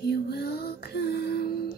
You're welcome.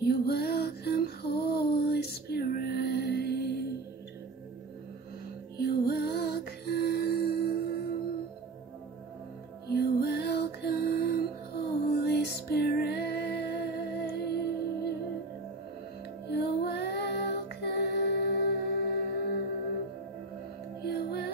You're welcome, Holy Spirit. You're welcome. You're welcome, Holy Spirit. You're welcome. You're welcome,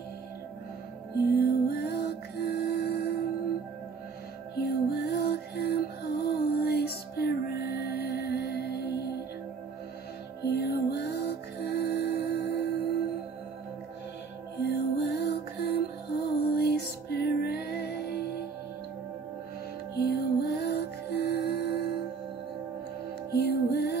You're welcome,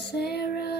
Rasera,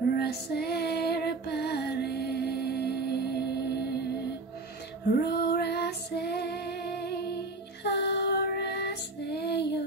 Rasera Pare, Rora say, Rora say yo,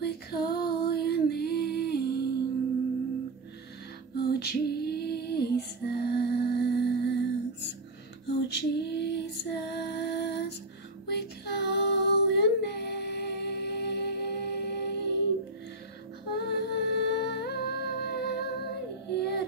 we call your name, oh Jesus, oh Jesus, we call your name. Ah, yeah,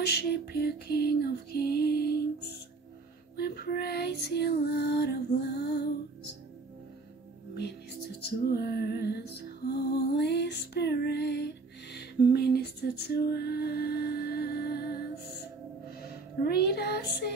worship you, King of Kings. We praise you, Lord of Lords. Minister to us, Holy Spirit. Minister to us. Read us in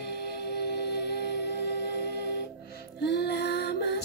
Lama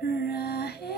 Raheyama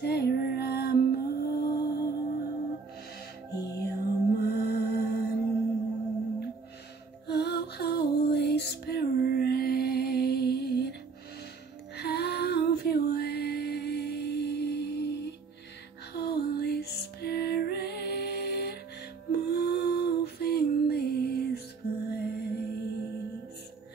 say